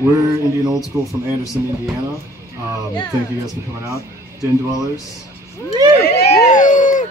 We're Indian Old School from Anderson, Indiana. Um, Thank you guys for coming out. Den Dwellers.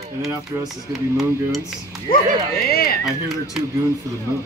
And then after us is going to be Moon Goons. I hear they're too goon for the moon.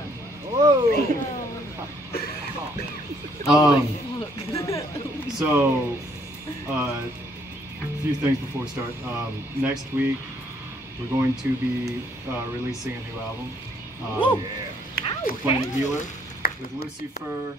Um, so, uh, a few things before we start. Um, next week, we're going to be uh, releasing a new album. Um, we're playing Healer with Lucifer,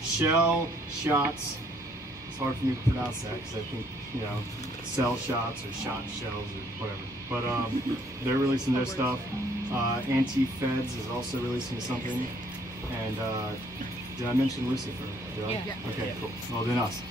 Shell, Shots. It's hard for me to pronounce that because I think, you know, cell shots or shot shells or whatever. But um, they're releasing their stuff. Uh, Anti-Feds is also releasing something. And uh, did I mention Lucifer? Did I? Yeah. Okay, cool. Well, then us.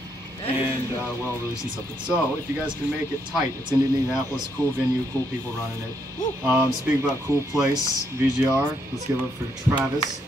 And uh, we're all releasing something. So if you guys can make it tight, it's in Indianapolis, cool venue, cool people running it. Um, speaking about cool place, VGR, let's give it up for Travis.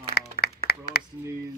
um, for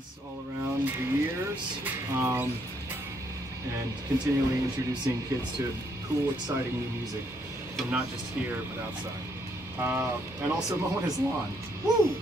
hosting all around the years um, and continually introducing kids to cool, exciting new music from not just here but outside. Uh, and also mowing his lawn. Woo!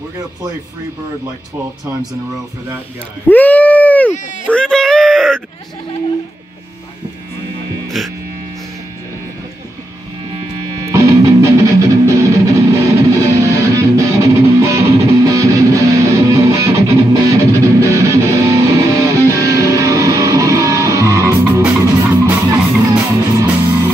We're gonna play Free Bird like 12 times in a row for that guy. Woo! Free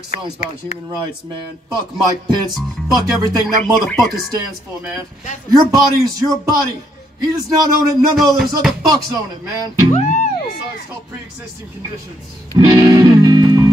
next song's about human rights, man. Fuck Mike Pence. Fuck everything that motherfucker stands for, man. Your body is your body. He does not own it. None of those other fucks own it, man. Woo! Song's called Pre-Existing Conditions.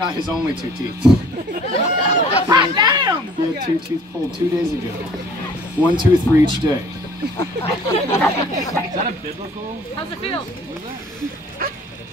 Not his only two teeth. Damn! He had two teeth pulled two days ago. One tooth for each day. Is that a biblical? How's it feel?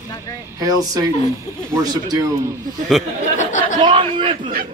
Not great. Hail Satan, worship doom. Long Ripper!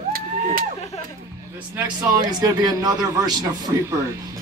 This next song is gonna be another version of Freebird.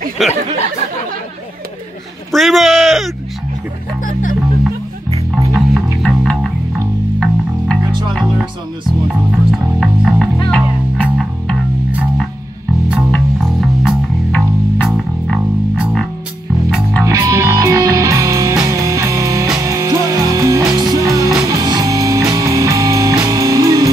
Freebird! One for the first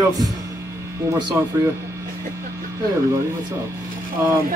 one more song for you. Hey everybody, what's up? Um,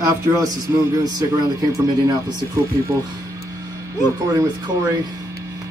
after us is Moon Goons. Stick around. They came from Indianapolis. They're cool people. We're recording with Corey.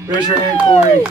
Raise your hand, Corey.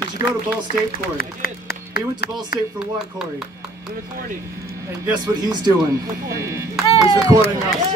Did you go to Ball State, Corey? I did. He went to Ball State for what, Corey? The recording. And guess what he's doing? Recording. He's recording us.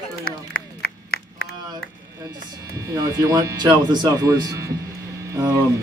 So, you know, uh, and just, you know, if you want to chat with us afterwards, um,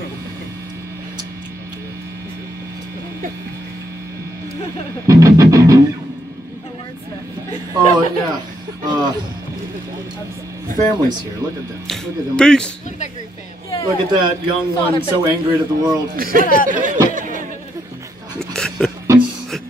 oh yeah, uh, families here. Look at them. Look at them. Peace. Look at that great family. Look at that young one, so angry at the world.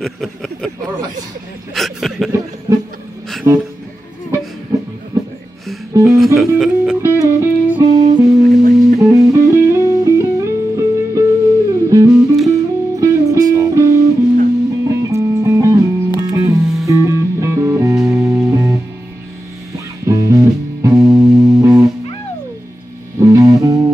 All right.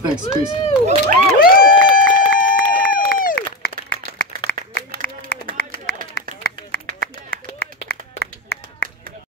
Thanks. Peace.